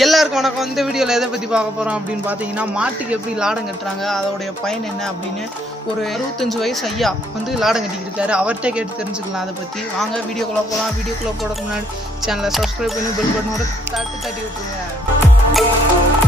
எல்லாருக்கும் வணக்கம். இந்த வீடியோவில் எதை பற்றி பார்க்க போகிறோம் அப்படின்னு பார்த்தீங்கன்னா மாட்டுக்கு எப்படி லாடம் கட்டுறாங்க அதோடைய பயன் என்ன அப்படின்னு ஒரு அறுபத்தஞ்சு வயசு ஐயா வந்து லாடம் கட்டிக்கிட்டு அவர்கிட்ட கேட்டு தெரிஞ்சுக்கலாம் அதை பற்றி வாங்க வீடியோக்குள்ளே போகலாம் வீடியோக்குள்ளே போகிறதுக்கு முன்னாடி சேனலை சப்ஸ்கிரைப் பண்ணி பெல் பட்டனோட தட்டு தட்டி விட்டுருங்க.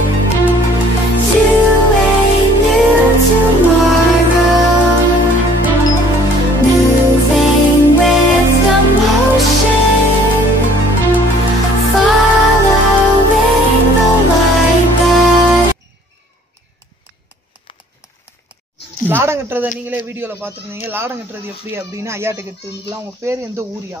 லாடம் கட்டுறதை நீங்களே வீடியோவில் பார்த்துருந்தீங்க. லாடம் கட்டுறது எப்படி அப்படின்னு ஐயாட்ட கேட்டுருந்துக்கலாம் உங்கள் பேர் எந்த ஊரியா?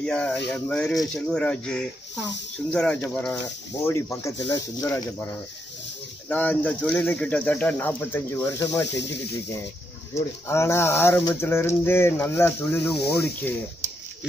ஐயா என் பேர் செல்வராஜ். சுந்தராஜபுரம் போடி பக்கத்தில் சுந்தராஜபுரம் நான் இந்த தொழில் கிட்டத்தட்ட நாற்பத்தஞ்சு வருஷமாக செஞ்சுக்கிட்டு இருக்கேன். ஆனால் ஆரம்பத்துல இருந்து நல்லா தொழில் ஓடிச்சு.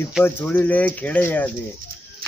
இப்போ தொழிலே கிடையாது.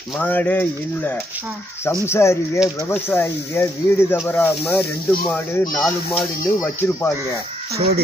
மாடே இல்லை. ஆ. சம்சாரிக விவசாயிக வீடு தவறாம ரெண்டு மாடு நாலு மாடுன்னு வச்சிருப்பாங்க.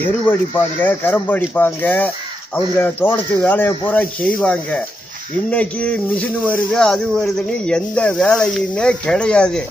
எருவடிப்பாங்க கரம்படிப்பாங்க. அவங்க தோட்டத்து வேலையை பூரா செய்வாங்க. இன்னைக்கு மிஷின் வருது அது வருதுன்னு எந்த வேலையுமே கிடையாது.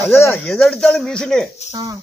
அதான் எது எடுத்தாலும் மிஷினு.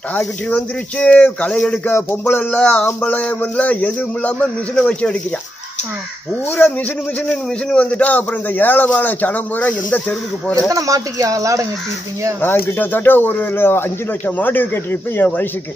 டிராக்டர் வந்துருச்சு களை எடுக்க பொம்பளை இல்லை ஆம்பளை இல்லை எதுவும் இல்லாமல் மிஷினை வச்சு அடிக்கிறான். ஆ பூரா மிஷின் மிஷின் மிஷின் வந்துட்டா அப்புறம் இந்த ஏழை வாழை சனம் பூரா எந்த தெருவுக்கு போற எத்தனை மாட்டுக்கு லாடம் கட்டியிருப்பீங்க? நான் கிட்டத்தட்ட ஒரு அஞ்சு லட்சம் மாடு கட்டிருப்பேன் என் வயசுக்கு.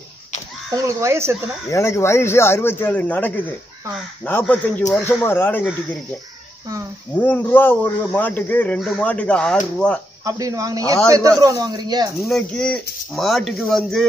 உங்களுக்கு வயசு எத்தனை? எனக்கு வயசு அறுபத்தேழு நடக்குது. நாற்பத்தஞ்சு வருஷமா ராடம் கட்டிக்கிருக்கேன். மூணு ரூபா ஒரு மாட்டுக்கு ரெண்டு மாட்டுக்கு ஆறு ரூபா. அப்படின்னு வாங்குனீங்க. இன்னைக்கு மாட்டுக்கு வந்து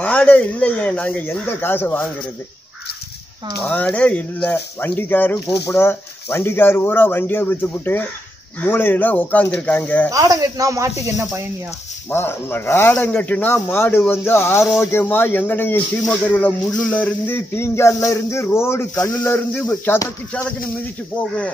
மாடே இல்லையே. நாங்க எந்த காசை வாங்குறது. மாடே இல்லை. வண்டிக்காரு கூப்பிட வண்டிக்காரு பூரா வண்டியை வித்துப்புட்டு மூளையில உக்காந்துருக்காங்க. லாடம் கட்டினா மாட்டுக்கு என்ன பயனியா? மா ராடம் கட்டினா மாடு வந்து ஆரோக்கியமா எங்கனையும் சீமக்கருவில் முள்ளுல இருந்து பீங்கால்ல இருந்து ரோடு கல்லுல இருந்து சதக்கு சதக்குன்னு மிதிச்சு போகும்.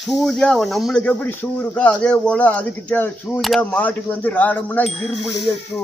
சூதியா நம்மளுக்கு எப்படி ஷூ இருக்கோ அதே போல அதுக்கு சூதியா மாட்டுக்கு வந்து ராடம்னா இரும்புலயே இது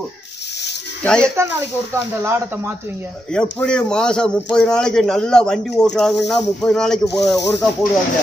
எத்தனை நாளைக்கு ஒருக்கா அந்த லாடத்தை மாத்துவீங்க? எப்படி மாசம் முப்பது நாளைக்கு நல்லா வண்டி ஓட்டுறாங்கன்னா முப்பது நாளைக்கு ஒருக்கா போடுவாங்க.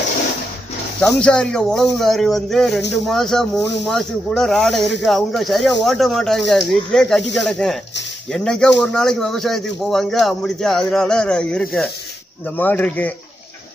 சம்சாரிக உழவுகாரி வந்து ரெண்டு மாசம் மூணு மாசத்துக்கு கூட ராடை இருக்கு. அவங்க சரியா ஓட்ட மாட்டாங்க. வீட்டிலே கட்டி கிடக்கும். என்னைக்கோ ஒரு நாளைக்கு விவசாயத்துக்கு போவாங்க. அப்படித்தான் அதனால இருக்கு. இந்த மாடு இருக்கு.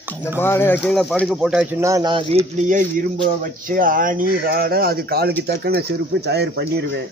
இந்த மாடு கீழே படுக்க போட்டாச்சுன்னா நான் வீட்லயே இரும்பு வச்சு ஆணி ராடை அது காலுக்கு தக்கன செருப்பு தயார் பண்ணிடுவேன்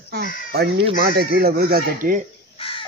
பண்ணி மாட்டை கீழே விழுக்கா தட்டி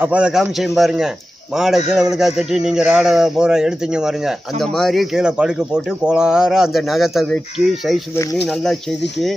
அப்போ அதை காமிச்சேன் பாருங்க. மாடை கீழே விழுக்கா தட்டி நீங்கள் ராடை போகிற எடுத்தீங்க பாருங்க. அந்த மாதிரி கீழே படுக்க போட்டு கோளார அந்த நகத்தை வெட்டி சைஸ் பண்ணி நல்லா செதுக்கி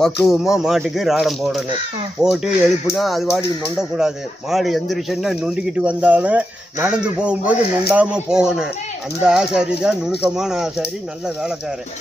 பக்குவமாக மாட்டுக்கு ராடம் போடணும். போட்டு எழுப்புனா அது வாட்டுக்கு நொண்டக்கூடாது. மாடு எந்திரிச்சுன்னா நொண்டிக்கிட்டு வந்தாலும் நடந்து போகும்போது நொண்டாமல் போகணும். அந்த ஆசாரி தான் நுணுக்கமான ஆசாரி நல்ல வேலைக்காரன்.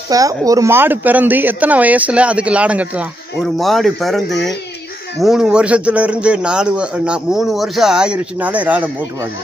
இப்போ ஒரு மாடு பிறந்து எத்தனை வயசுல அதுக்கு லாடம் கட்டலாம்? ஒரு மாடு பிறந்து மூணு வருஷத்துல இருந்து நாலு மூணு வருஷம் ஆகிருச்சுனாலே ராடம் போட்டுருவாங்க.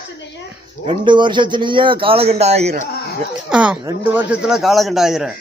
ரெண்டு வருஷத்துலயே காலகண்டம் ஆகிரும். ரெண்டு வருஷத்துல காலகண்டம் ஆகிரும்.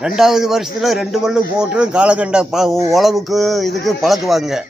ரெண்டாவது வருஷத்துல ரெண்டு பல்லு போட்டு காலகண்ட ப- உழவுக்கு இதுக்கு பழக்குவாங்க.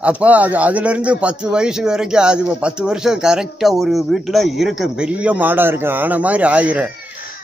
அப்போ அது அதுலேருந்து பத்து வயசு வரைக்கும் அது பத்து வருஷம் கரெக்டாக ஒரு வீட்டில் இருக்கும் பெரிய மாடாக இருக்கும். ஆன மாதிரி ஆயிரும்.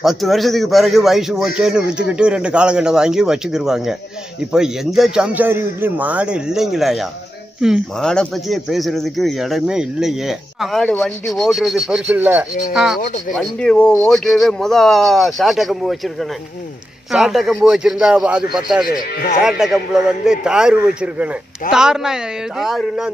பத்து வருஷத்துக்கு பிறகு வயசு போச்சேன்னு விற்றுக்கிட்டு ரெண்டு காலகண்டம் வாங்கி வச்சுக்கிருவாங்க. இப்போ எந்த சம்சாரி வீட்லேயும் மாடு இல்லைங்களாயா? மாடை பத்தி பேசுறதுக்கு இடமே இல்லையே. மாடு வண்டி ஓட்டுறது பெருசு இல்ல. வண்டி ஓட்டுறது முத சாட்டை கம்பு வச்சிருக்கணும். சாட்டை கம்பு வச்சிருந்தா அது பத்தாது. சாட்டை கம்புல வந்து தாரு வச்சிருக்கணும். தார்னா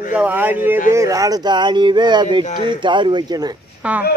இந்த ஆணியவே ராடத்தை ஆணியவே வெட்டி தாரு வைக்கணும்.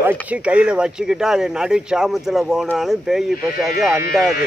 வச்சு கையில வச்சுக்கிட்டா அது நடு சாமத்துல போனாலும் பேய் பசாது அண்டாது.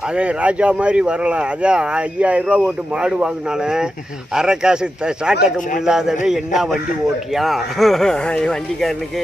அதே ராஜா மாதிரி வரலாம். அதான் ஐயாயிரம் ரூபா ஓட்டு மாடு வாங்கினாலும் அரை காசு த- சாட்டை கம்பு இல்லாதவன் என்ன வண்டி ஓட்டியான் வண்டிக்காரனுக்கு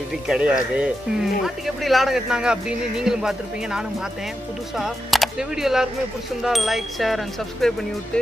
இது கிடையாது. மாட்டுக்கு எப்படி லாடம் கட்டினாங்க அப்படின்னு நீங்களும் பார்த்துருப்பீங்க நானும் பார்த்தேன். புதுசாக இந்த வீடியோ எல்லாருக்குமே பிடிச்சிருந்தா லைக் ஷேர் அண்ட் சப்ஸ்கிரைப் பண்ணி விட்டு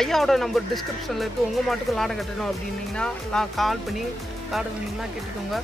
ஐயாவோட நம்பர் டிஸ்கிரிப்ஷனில் இருக்குது உங்கள் மாட்டுக்கும் லாடம் கட்டணும் அப்படின்னீங்கன்னா நான் கால் பண்ணி காடு வேணும்னா கேட்டுக்கோங்க.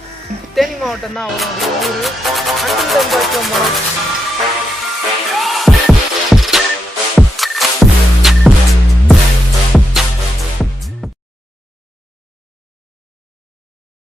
தேனி மாவட்டம் தான் வரும் ஊர். அன்பில்